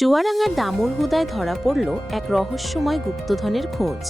চুয়াডাঙ্গার দামুরহুদায় ধরা পড়ল এক রহস্যময় গুপ্তধনের খোঁজ।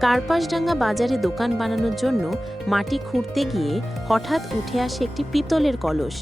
কার্পাসডাঙ্গা বাজারে দোকান বানানোর জন্য মাটি খুঁড়তে গিয়ে হঠাৎ উঠে আসে একটি পিতলের কলস।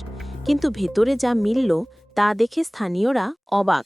কিন্তু ভেতরে যা মিলল তা দেখে স্থানীয়রা অবাক।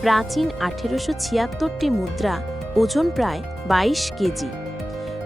প্রাচীন আঠেরোশো ছিয়াত্তরটি মুদ্রা, ওজন প্রায় ২২ কেজি।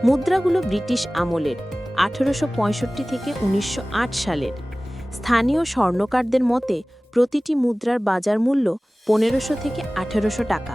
মুদ্রাগুলো ব্রিটিশ আমলের, আঠেরোশো পঁয়ষট্টি থেকে উনিশশো আট সালের। স্থানীয় স্বর্ণকারদের মতে, প্রতিটি মুদ্রার বাজার মূল্য পনেরোশো থেকে আঠেরোশো টাকা।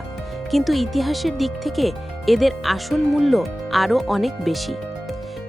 কিন্তু ইতিহাসের দিক থেকে এদের আসল মূল্য আরও অনেক বেশি।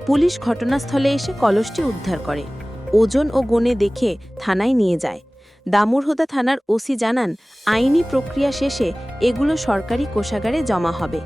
পুলিশ ঘটনাস্থলে এসে কলসটি উদ্ধার করে। ওজন ও গণে দেখে থানায় নিয়ে যায়। দামুরহোদা থানার ওসি জানান, আইনি প্রক্রিয়া শেষে এগুলো সরকারি কোষাগারে জমা হবে।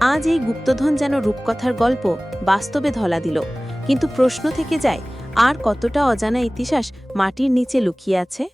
আজ এই গুপ্তধন যেন রূপকথার গল্প বাস্তবে ধলা দিল। কিন্তু প্রশ্ন থেকে যায় আর কতটা অজানা ইতিহাস মাটির নিচে লুকিয়ে আছে?